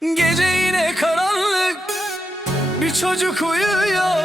Gece yine karanlık Bir çocuk uyuyor.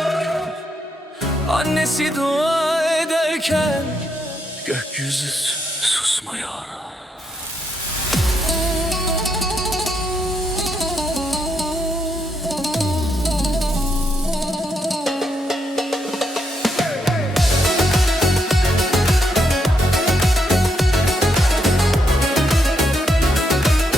Annesi dua ederken Gökyüzü susmuyor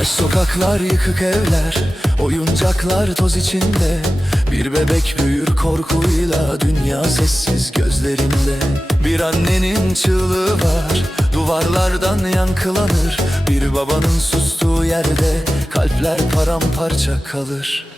Taş sokaklar, yıkık evler, oyuncaklar toz içinde. Bir bebek büyür korkuyla, dünya sessiz gözlerinde. Bir annenin çığlığı var, duvarlardan yankılanır. Bir babanın sustuğu yerde, kalpler paramparça kalır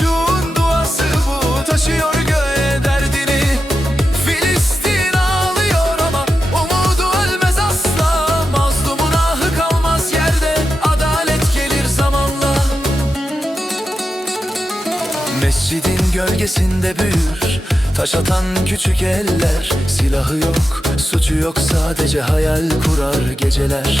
Mescidin gölgesinde büyür. Taş atan küçük eller. Silahı yok, suçu yok Sadece hayal kurar geceler.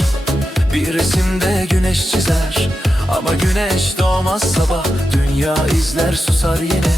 Bir resimde güneş çizer Ama güneş doğmaz sabah. Dünya izler susar yine.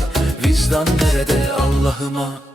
Vicdan nerede Allah'ıma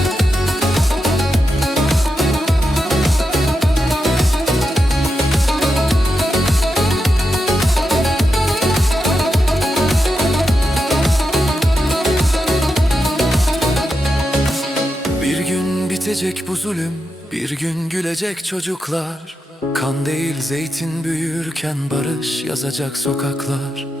bitecek bu zulüm Bir gün gülecek çocuklar. Kan değil zeytin büyürken barış yazacak sokaklar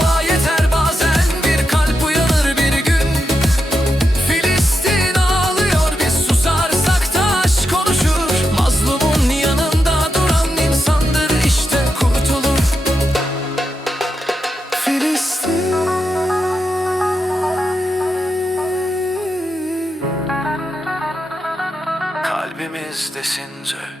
kalbimizdesin söz